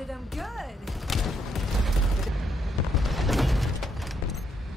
did him good.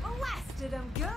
Blasted him good.